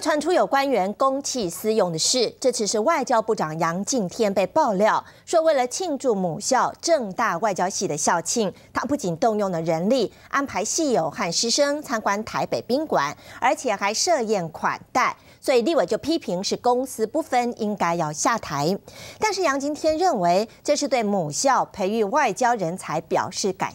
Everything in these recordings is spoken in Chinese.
传出有官员公器私用的事，这次是外交部长杨敬天被爆料说，为了庆祝母校正大外交系的校庆，他不仅动用了人力安排系友和师生参观台北宾馆，而且还设宴款待，所以立委就批评是公私不分，应该要下台。但是杨敬天认为这是对母校培育外交人才表示感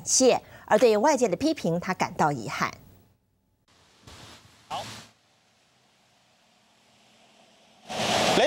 谢，而对外界的批评，他感到遗憾。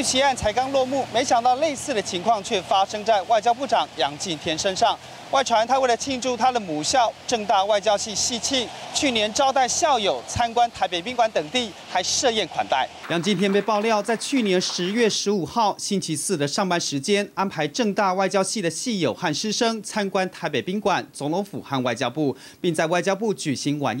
雷雨奇案才刚落幕，没想到类似的情况却发生在外交部长杨敬天身上。外传他为了庆祝他的母校正大外交系系庆，去年招待校友参观台北宾馆等地，还设宴款待。杨敬天被爆料，在去年十月十五号星期四的上班时间，安排正大外交系的系友和师生参观台北宾馆、总统府和外交部，并在外交部举行晚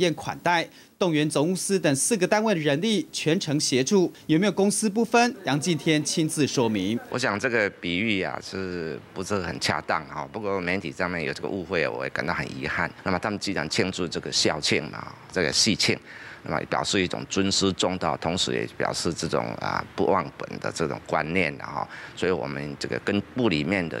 宴款待。动员总务司等四个单位的人力全程协助，有没有公私不分？杨敬天亲自说明。我想这个比喻啊，是不是很恰当哈？不过媒体上面有这个误会，我也感到很遗憾。那么他们既然庆祝这个校庆嘛，这个戏庆。那么表示一种尊师重道，同时也表示这种啊不忘本的这种观念哈。所以我们这个跟部里面的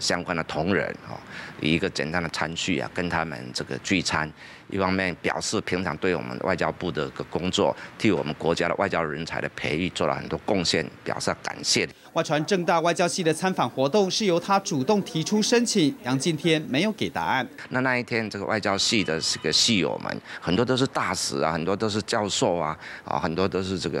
相关的同仁啊，以一个简单的餐叙啊，跟他们这个聚餐，一方面表示平常对我们外交部的个工作，替我们国家的外交人才的培育做了很多贡献，表示感谢。外传正大外交系的参访活动是由他主动提出申请，杨敬天没有给答案。那那一天这个外交系的这个系友们，很多都是大使啊，很多都是教。授啊，啊，很多都是这个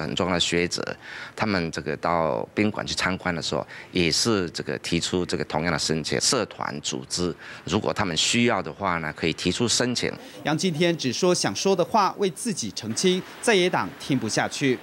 很重要的学者，他们这个到宾馆去参观的时候，也是这个提出这个同样的申请。社团组织如果他们需要的话呢，可以提出申请。杨今天只说想说的话，为自己澄清，在野党听不下去。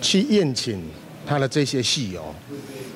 去宴请他的这些戏友，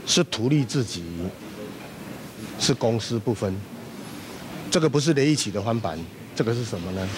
是图利自己，是公私不分。这个不是雷一起的翻版，这个是什么呢？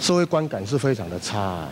社会观感是非常的差。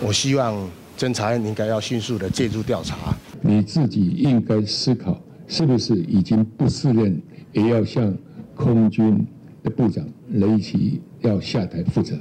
我希望侦查员应该要迅速的介入调查。你自己应该思考，是不是已经不适任，也要向空军的部长雷一起要下台负责。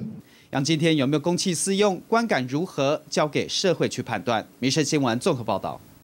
杨今天有没有公器私用，观感如何，交给社会去判断。民生新闻综合报道。